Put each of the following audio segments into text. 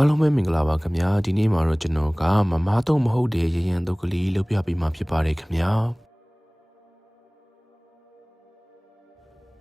အားလုံးပဲမင်္ဂလာပါခင်ဗျာဒီနေ့မှာတော့ကျွန်တော်ကမမားတော့မဟုတ်တဲ့ရရန်တုတ်ကလေးလုပ်ပြပေးမှာဖြစ်ပါတယ်ခင်ဗျာ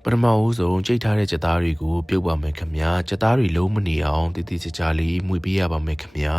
ပထမဦးဆုံးကြိတ်ထားတဲ့ကြက်သားတွေကိုပြုတ်ပါမယ်ခင်ဗျာကြက်သားတွေလုံးမနေအောင်တည်တည်ချာချာလေးမှုပေးရပါမယ်ခင်ဗျာ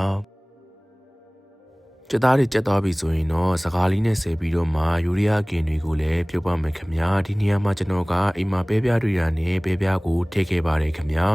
ကြက်သားတွေကြက်သွားပြီဆိုရင်တော့စကားလေးနဲ့ဆယ်ပြီးတော့မှယူရီးယားအကင်တွေကိုလည်းပြုတ်ပါမယ်ခင်ဗျာဒီနေရာမှာကျွန်တော်ကအိမ်မှာပဲပြားတွေရနဲ့ပဲပြားကိုထည့်ခဲ့ပါတယ်ခင်ဗျာ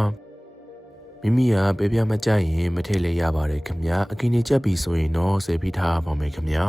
မိမိကပဲပြမကြိုက်ရင်မထည့်လဲရပါတယ်ခင်ဗျာအကင်းကြီးချက်ပြီဆိုရင်တော့ဆယ်ပြီးထားပါမယ်ခင်ဗျာ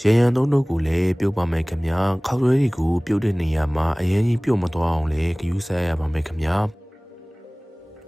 ရရန်သုံးတို့ကိုလည်းပြုတ်ပါမယ်ခင်ဗျာခောက်ဆွဲတွေကိုပြုတ်တဲ့နေရာမှာအရင်ကြီးပြုတ်မသွားအောင်လည်းဂယူးဆက်ရပါမယ်ခင်ဗျာ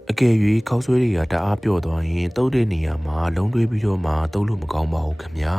အကယ်၍ခောက်ဆွဲတွေကတအားပြော့သွားရင်တုတ်တဲ့နေရာမှာလုံးတွေးပြီးတော့မှတုတ်လို့မကောင်းပါဘူးခင်ဗျာ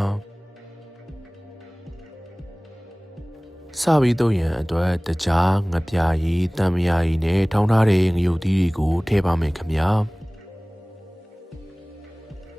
စပြီးတော့ရန်အတွက်တကြားငပြာရီတံမယာရီနဲ့ထောင်းထားတဲ့ငရုတ်သီးတွေကိုထည့်ပါမယ်ခင်ဗျာ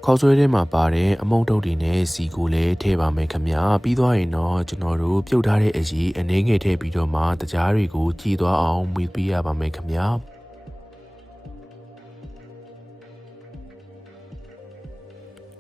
ခေါက်ဆွဲထဲမှာပါတဲ့အမုံတုတ်တွေနဲ့စီကိုလည်းထည့်ပါမယ်ခင်ဗျာပြီးသွားရင်တော့ကျွန်တော်တို့ပြုတ်ထားတဲ့အရေးအနေငယ်ထည့်ပြီးတော့မှတကြားတွေကိုကြည်သွားအောင်မွေးပေးရပါမယ်ခင်ဗျာ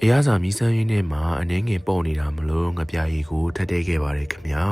အရသာမီးစမ်းရင်းထဲမှာအနေငယ်ပေါ့နေတာမလို့ငပြာရီကိုထပ်ထည့်ခဲ့ပါတယ်ခင်ဗျာ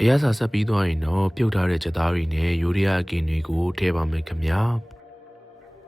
အရသာဆက်ပြီးသွားရင်တော့ပြုတ်ထားတဲ့ချက်သားတွေနဲ့ယူရီးယားအကင်တွေကိုထည့်ပါမယ်ခင်ဗျာ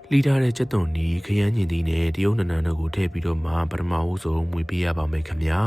လှီထားတဲ့ချက်သွန်ဒီခရမ်းညင်သီးနဲ့တရုတ်နနန်တို့ကိုထည့်ပြီးတော့မှပထမဦးဆုံးမွေပေးရပါမယ်ခင်ဗျာ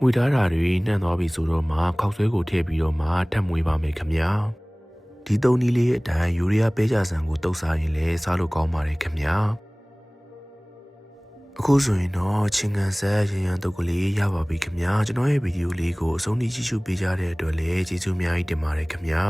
မွေထားတာတွေနှံ့သွားပြီဆိုတော့မှခောက်ဆွဲကိုထည့်ပြီးတော့မှထပ်မွေပါမယ်ခင်ဗျာဒီတုံးနီးလေးအတိုင်းယူရီးယားပဲကြဆန်ကိုတုပ်စားရင်လည်းစားလို့ကောင်းပါတယ်ခင်ဗျာ အခုဆိုရင်တော့ချင်းကန်ဆက်ရရန်တုတ်ကလေးရပါပြီခင်ဗျာကျွန်တော်ရဲ့ဗီဒီယိုလေးကိုအဆုံးထိကြည့်ရှုပေးကြတဲ့အတွက်လည်းကျေးဇူးအများကြီးတင်ပါတယ်ခင်ဗျာ